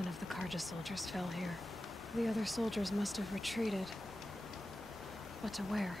One of the Carja soldiers fell here. The other soldiers must have retreated. But to where?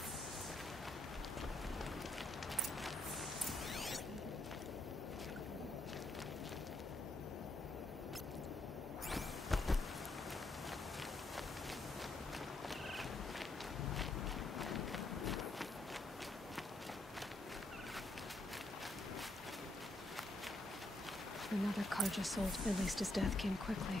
Another Carja sold. At least his death came quickly.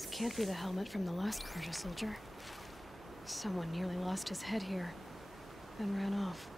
This can't be the helmet from the last Carja soldier. Someone nearly lost his head here, then ran off.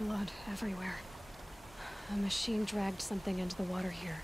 Blood everywhere. A machine dragged something into the water here.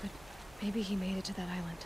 But maybe he made it to that island.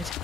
Spotted.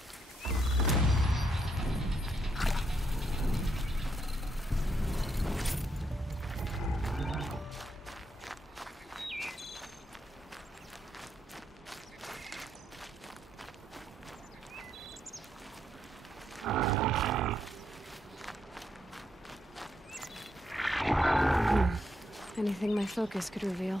Anything my focus could reveal.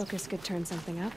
Focus could turn something up.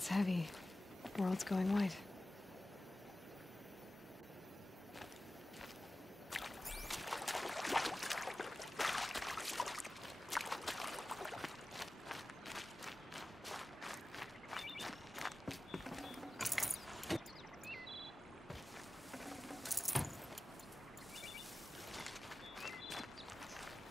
It's heavy. World's going white.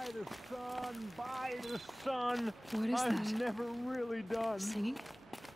By the sun, by the sun. What is I'm that? never really done. Singing?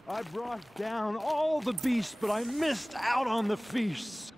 I brought down all the beasts, but I missed out on the feasts.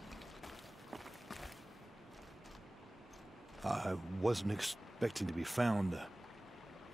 I wasn't expecting to be found,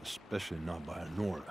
especially not by Nora.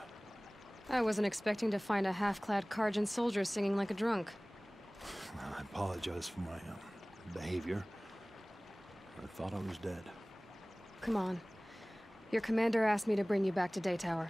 I wasn't expecting to find a half-clad Karjan soldier singing like a drunk. I apologize for my um, behavior. I thought I was dead. Come on. Your commander asked me to bring you back to Daytower.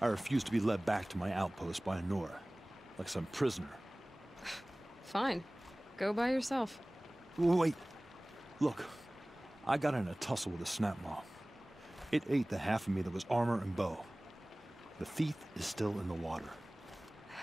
I refuse to be led back to my outpost by a Nora, like some prisoner. Fine. Go by yourself. Wait. Look. I got in a tussle with a Snapmaw. It ate the half of me that was armor and bow. The thief is still in the water.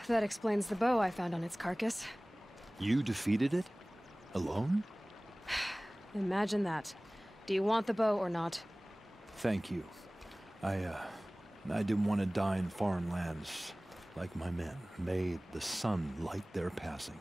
That explains the bow I found on its carcass. You defeated it? Alone? Imagine that. Do you want the bow or not? Thank you. I, uh, I didn't want to die in foreign lands like my men. May the sun light their passing.